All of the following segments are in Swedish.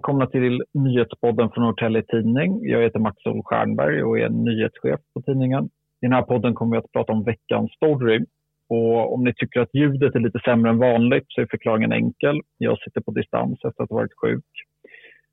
välkomna till nyhetspodden från Norrtälje Tidning. Jag heter Max Ol Stjernberg och är nyhetschef på tidningen. I den här podden kommer vi att prata om veckans story. Och om ni tycker att ljudet är lite sämre än vanligt så är förklaringen enkel. Jag sitter på distans efter att ha varit sjuk.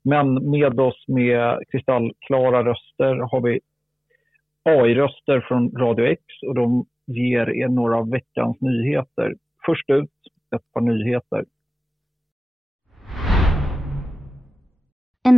Men med oss med kristallklara röster har vi AI-röster från Radio X och de ger er några av veckans nyheter. Först ut, ett par nyheter.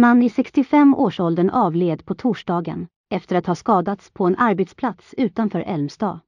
En man i 65-årsåldern avled på torsdagen efter att ha skadats på en arbetsplats utanför Älmstad.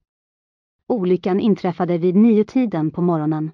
Olyckan inträffade vid niotiden på morgonen.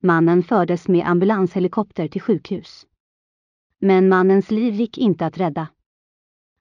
Mannen fördes med ambulanshelikopter till sjukhus. Men mannens liv gick inte att rädda.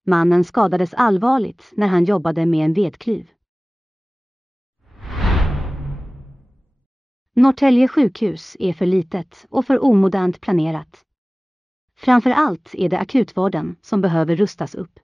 Mannen skadades allvarligt när han jobbade med en vedklyv. Norrtälje sjukhus är för litet och för omodernt planerat. Framför allt är det akutvården som behöver rustas upp.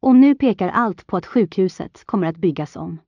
Och nu pekar allt på att sjukhuset kommer att byggas om.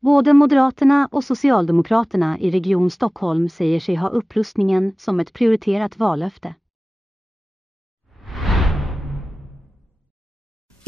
Både Moderaterna och Socialdemokraterna i Region Stockholm säger sig ha upprustningen som ett prioriterat vallöfte.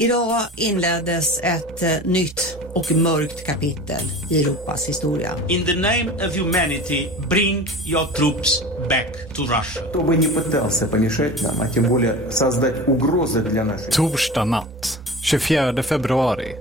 Idag inleddes ett eh, nytt och mörkt kapitel i Europas historia. In the name of humanity, bring your troops back to Russia. Кто бы не пытался помешать нам, а тем более создать угрозы для нашей... Torsdag natt, 24 februari.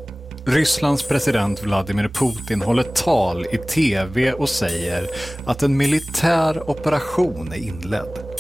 Rysslands president Vladimir Putin håller tal i tv och säger att en militär operation är inledd.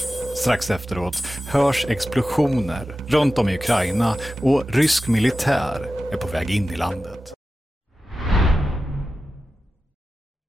Strax efteråt hörs explosioner runt om i Ukraina och rysk militär är på väg in i landet.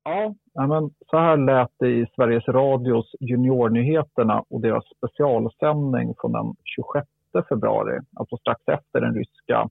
Ja, men så här lät det i Sveriges Radios Juniornyheterna och deras specialsändning från den 26 februari, alltså strax efter den ryska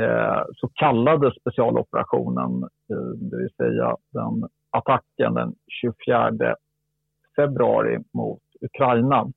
eh, så kallade specialoperationen, eh, det vill säga den attacken den 24 februari mot Ukraina.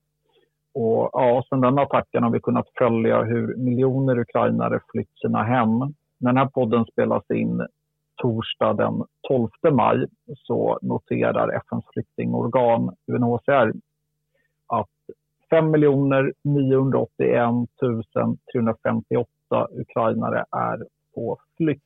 Och ja, sedan den attacken har vi kunnat följa hur miljoner ukrainare flytt sina hem. När den här podden spelas in torsdag den 12 maj så noterar FNs flyktingorgan UNHCR att 5 981 358 ukrainare är på flykt.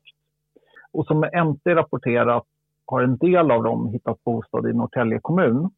Och som NT rapporterat har en del av dem hittat bostad i Norrtälje kommun.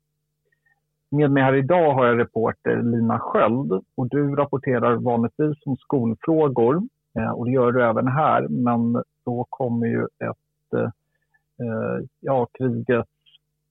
Med mig här idag har jag reporter Lina Sköld och du rapporterar vanligtvis om skolfrågor eh, och det gör du även här. Men då kommer ju ett, eh, ja, kriget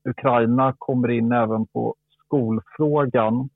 Ukraina kommer in även på skolfrågan.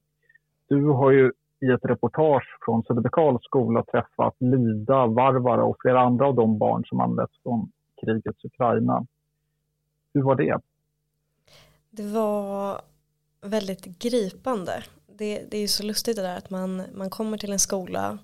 Du har ju i ett reportage från Söderbykarls skola träffat Lida, Varvara och flera andra av de barn som används från krigets Ukraina. Hur var det? Det var väldigt gripande. Det, det är ju så lustigt det där att man, man kommer till en skola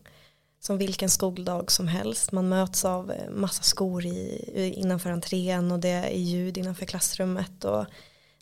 som vilken skoldag som helst. Man möts av eh, massa skor i, innanför entrén och det är ljud innanför klassrummet och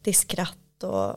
det är skratt och,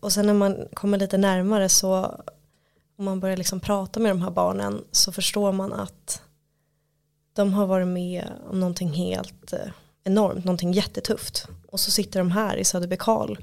och sen när man kommer lite närmare så om man börjar liksom prata med de här barnen så förstår man att de har varit med om någonting helt eh, enormt, någonting jättetufft. Och så sitter de här i Söderbekal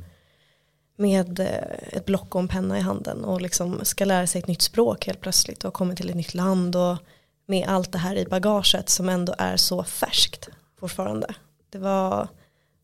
med eh, ett block och en penna i handen och liksom ska lära sig ett nytt språk helt plötsligt och kommer till ett nytt land och med allt det här i bagaget som ändå är så färskt fortfarande. Det var,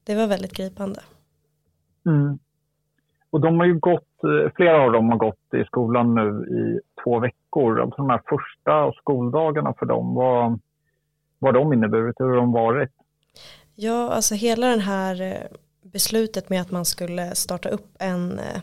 det var väldigt gripande. Mm. Och de har ju gått, eh, flera av dem har gått i skolan nu i två veckor. Alltså de här första skoldagarna för dem, vad, har de inneburit? Hur har de varit? Ja, alltså hela den här eh, beslutet med att man skulle starta upp en, eh,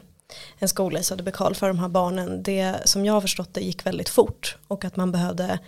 en skola i Söderbykarl för de här barnen, det som jag har förstått det gick väldigt fort och att man behövde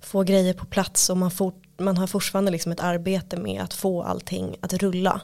få grejer på plats och man, fort, man har fortfarande liksom ett arbete med att få allting att rulla.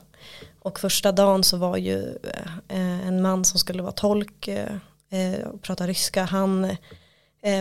Och första dagen så var ju eh, en man som skulle vara tolk eh, och prata ryska, han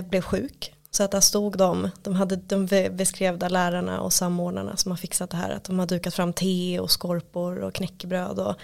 blev sjuk så att där stod de, de, hade, de beskrev där lärarna och samordnarna som har fixat det här, att de har dukat fram te och skorpor och knäckebröd och,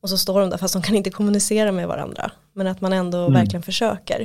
och så står de där fast de kan inte kommunicera med varandra. Men att man ändå mm. verkligen försöker.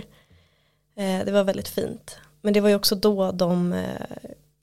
Eh, det var väldigt fint. Men det var ju också då de eh,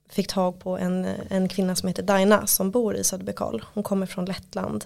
fick tag på en, en kvinna som heter Daina som bor i Söderbekal. Hon kommer från Lettland.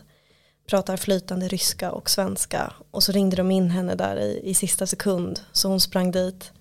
pratar flytande ryska och svenska och så ringde de in henne där i, i sista sekund så hon sprang dit.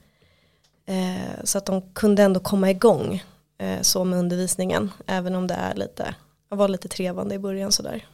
Eh, så att de kunde ändå komma igång eh, så med undervisningen även om det är lite, var lite trevande i början sådär.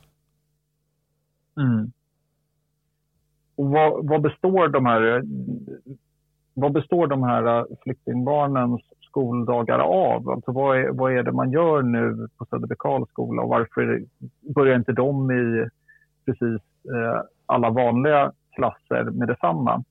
Mm. Och vad, vad, består de här, vad består de här eh, flyktingbarnens skoldagar av? Alltså vad, är, vad är det man gör nu på Söderbekals skola och varför börjar inte de i precis eh, alla vanliga klasser med detsamma?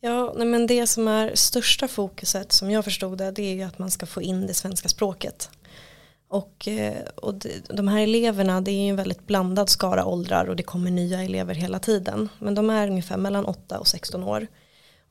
Ja, nej men det som är största fokuset som jag förstod det, det är ju att man ska få in det svenska språket. Och, eh, och de här eleverna, det är ju en väldigt blandad skara åldrar och det kommer nya elever hela tiden. Men de är ungefär mellan 8 och 16 år.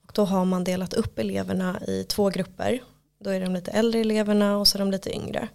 Och då har man delat upp eleverna i två grupper. Då är de lite äldre eleverna och så är de lite yngre.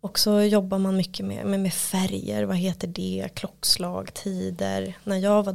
Och så jobbar man mycket med, med, med färger, vad heter det, klockslag, tider. När jag var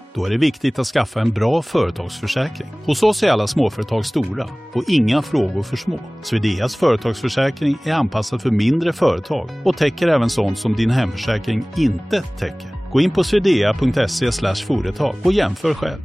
Då är det viktigt att skaffa en bra företagsförsäkring. Hos oss är alla småföretag stora och inga frågor för små. Swedeas företagsförsäkring är anpassad för mindre företag och täcker även sånt som din hemförsäkring inte täcker. Gå in på swedea.se företag och jämför själv.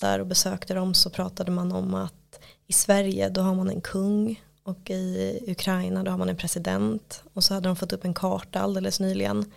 Där och besökte dem så pratade man om att i Sverige då har man en kung och i Ukraina då har man en president och så hade de fått upp en karta alldeles nyligen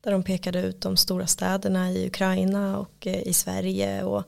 där de pekade ut de stora städerna i Ukraina och eh, i Sverige och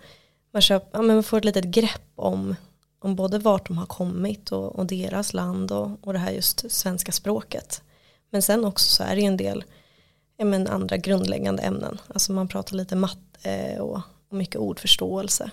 man, köp, ja, man får ett litet grepp om, om både vart de har kommit och, och deras land och, och det här just svenska språket. Men sen också så är det en del ja, men andra grundläggande ämnen. Alltså man pratar lite matte och, och mycket ordförståelse.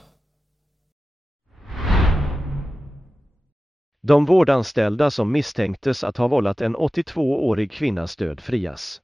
De vårdanställda som misstänktes att ha vållat en 82-årig kvinnas död frias.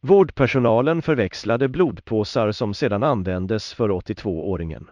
Vårdpersonalen förväxlade blodpåsar som sedan användes för 82-åringen.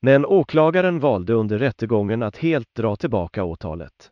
Men åklagaren valde under rättegången att helt dra tillbaka åtalet.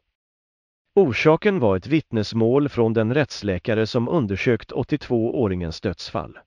Orsaken var ett vittnesmål från den rättsläkare som undersökt 82-åringens dödsfall.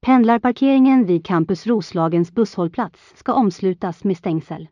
Pendlarparkeringen vid Campus Roslagens busshållplats ska omslutas med stängsel.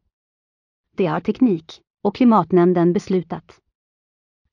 Det har Teknik och Klimatnämnden beslutat.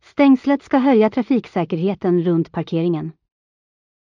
Stängslet ska höja trafiksäkerheten runt parkeringen.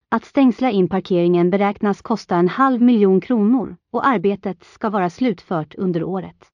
Att stängsla in parkeringen beräknas kosta en halv miljon kronor och arbetet ska vara slutfört under året.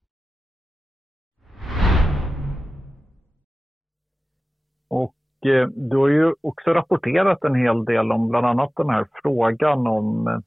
Och Eh, du har ju också rapporterat en hel del om bland annat den här frågan om eh,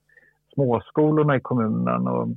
småskolorna i kommunen. Och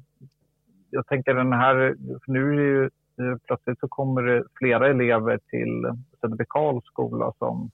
jag tänker den här, nu är det ju eh, plötsligt så kommer det flera elever till Söderbekals skola som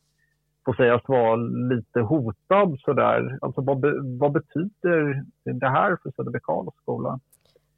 får sägas vara lite hotad sådär. Alltså vad, vad betyder det här för Söderbekals skola?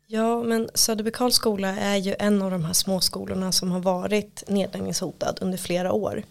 Ja, men Söderbekals skola är ju en av de här småskolorna som har varit nedläggningshotad under flera år.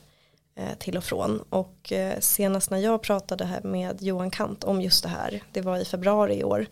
Eh, till och från. Och eh, senast när jag pratade här med Johan Kant om just det här, det var i februari i år,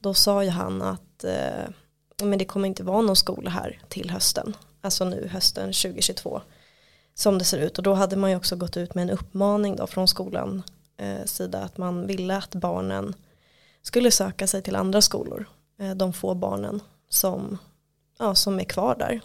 då sa ju han att eh, men det kommer inte vara någon skola här till hösten, alltså nu hösten 2022 som det ser ut och då hade man ju också gått ut med en uppmaning då från skolan eh, sida att man ville att barnen skulle söka sig till andra skolor, eh, de få barnen som, ja, som är kvar där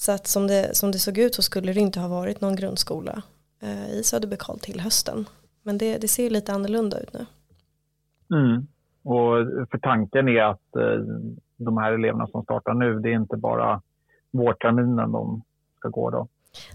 så att som det, som det såg ut så skulle det inte ha varit någon grundskola eh, i Söderbekal till hösten. Men det, det ser lite annorlunda ut nu. Mm. Och för tanken är att eh, de här eleverna som startar nu, det är inte bara vårterminen de ska gå då?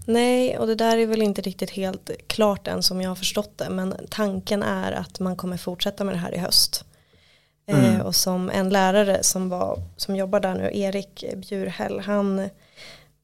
Nej, och det där är väl inte riktigt helt klart än som jag har förstått det. Men tanken är att man kommer fortsätta med det här i höst. Eh, mm. Eh, och som en lärare som, var, som jobbar där nu, Erik Bjurhäll, han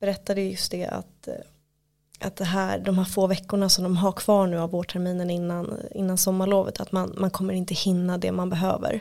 berättade just det att, eh, att det här, de här få veckorna som de har kvar nu av vårterminen innan, innan sommarlovet att man, man kommer inte hinna det man behöver.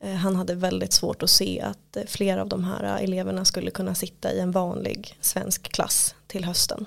Eh, han hade väldigt svårt att se att eh, flera av de här eleverna skulle kunna sitta i en vanlig svensk klass till hösten.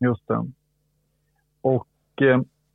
Just det. Och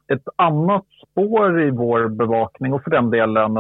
ett annat spår i vår bevakning och för den delen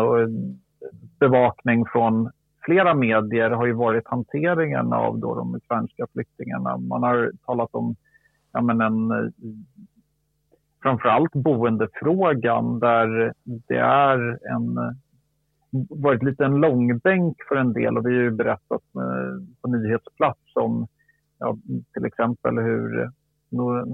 bevakning från flera medier har ju varit hanteringen av då de ukrainska flyktingarna. Man har talat om ja, men en, eh, framförallt boendefrågan där det är en varit lite en långbänk för en del och vi har ju berättat eh, på nyhetsplats om ja, till exempel hur eh,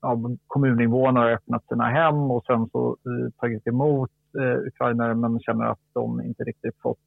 ja, kommuninvånare har öppnat sina hem och sen så tagit emot eh, ukrainare men känner att de inte riktigt fått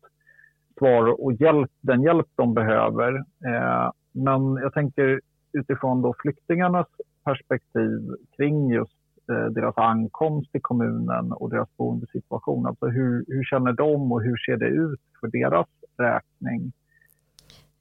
svar och hjälp, den hjälp de behöver. Eh, men jag tänker utifrån då flyktingarnas perspektiv kring just eh, deras ankomst till kommunen och deras boendesituation. Alltså hur, hur känner de och hur ser det ut för deras räkning?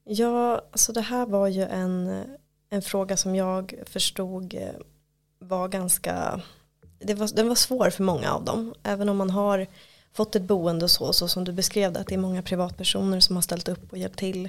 Ja, alltså det här var ju en, en fråga som jag förstod eh, var ganska, det var, den var svår för många av dem. Även om man har fått ett boende och så, så som du beskrev det, att det är många privatpersoner som har ställt upp och hjälpt till.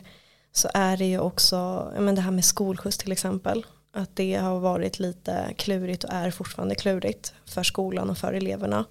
Så är det ju också, men det här med skolskjuts till exempel, att det har varit lite klurigt och är fortfarande klurigt för skolan och för eleverna.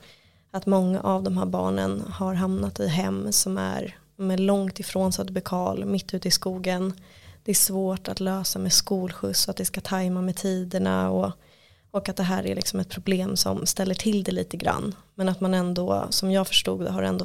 Att många av de här barnen har hamnat i hem som är med långt ifrån Söderbekal, mitt ute i skogen. Det är svårt att lösa med skolskjuts så att det ska tajma med tiderna och och att det här är liksom ett problem som ställer till det lite grann. Men att man ändå, som jag förstod det, har ändå,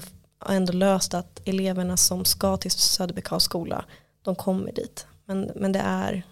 ändå löst att eleverna som ska till Söderbekals skola, de kommer dit. Men, men det är,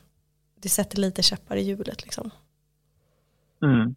det sätter lite käppar i hjulet liksom. Mm.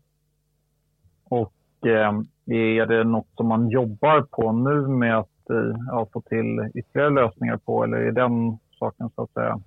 Och eh, är det något som man jobbar på nu med att eh, ja, få till ytterligare lösningar på eller är den saken så att säga?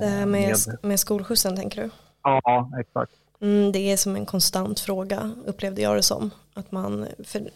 Det här med, med, med skolskjutsen tänker du? Ja, exakt. Mm, det är som en konstant fråga upplevde jag det som. Att man,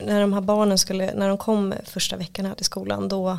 när de här barnen skulle, när de kom första veckan här till skolan då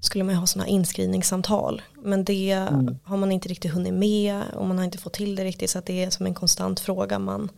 skulle man ha sådana inskrivningssamtal. Men det mm. har man inte riktigt hunnit med och man har inte fått till det riktigt så det är som en konstant fråga man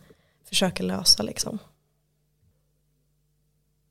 försöker lösa liksom.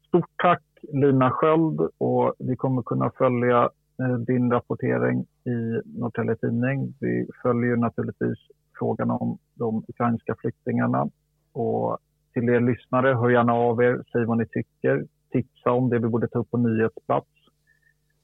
Stort tack Lina Sköld och vi kommer kunna följa eh, din rapportering i Norrtelje Tidning. Vi följer naturligtvis frågan om de ukrainska flyktingarna. Och till er lyssnare, hör gärna av er, säg vad ni tycker, tipsa om det vi borde ta upp på nyhetsplats.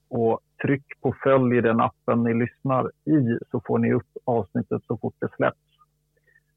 Och tryck på följ i den appen ni lyssnar i så får ni upp avsnittet så fort det släpps.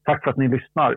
Tack för att ni lyssnar.